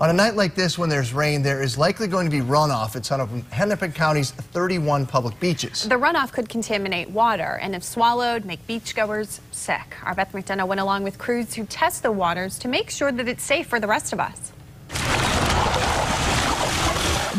On a night like this, when there's rain, there is likely going to be runoff at some of Hennepin County's 31 public beaches. The runoff could contaminate water and, if swallowed, make beachgoers sick. Our Beth McDonough went along with crews who test the waters to make sure that it's safe for the rest of us.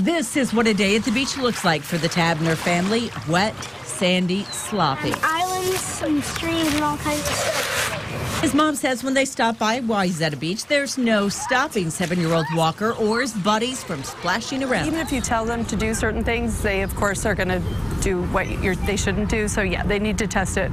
This is what a day at the beach looks like for the Tabner family. Wet, sandy, sloppy. islands and streams and all kinds of stuff. His mom says when they stop by Wayzata Beach, there's no stopping seven-year-old Walker or his buddies from splashing around. Even if you tell them to do certain things, they of course are going to do what they shouldn't do. So yeah, they need to test it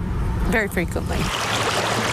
very frequently.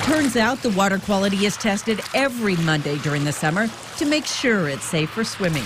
Turns out the water quality is tested every Monday during the summer to make sure it's safe for swimming.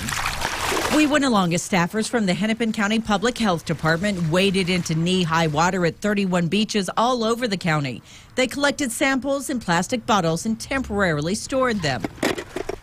We went along as staffers from the Hennepin County Public Health Department waded into knee-high water at 31 beaches all over the county. They collected samples in plastic bottles and temporarily stored them.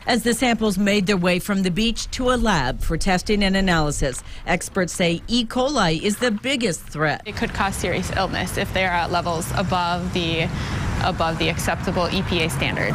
As the samples made their way from the beach to a lab for testing and analysis, experts say E. coli is the biggest threat. It could cause serious illness if they are at levels above the above the acceptable EPA standard.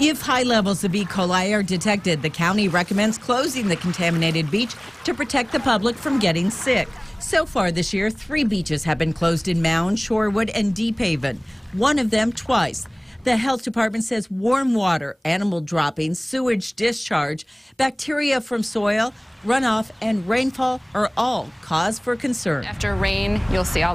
If high levels of E. coli are detected, the county recommends closing the contaminated beach to protect the public from getting sick. So far this year, three beaches have been closed in Mound, Shorewood, and Deephaven, one of them twice. The health department says warm water, animal droppings, sewage discharge, bacteria from soil, runoff, and rainfall are all cause for concern. After rain, you'll see all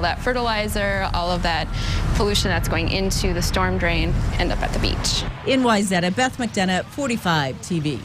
that fertilizer, all of that pollution that's going into the storm drain end up at the beach. In Wayzata, Beth McDonough, 45 TV.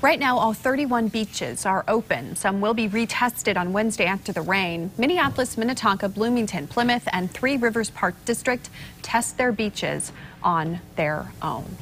Right now, all 31 beaches are open. Some will be retested on Wednesday after the rain. Minneapolis, Minnetonka, Bloomington, Plymouth, and Three Rivers Park District test their beaches on their own.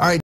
All right.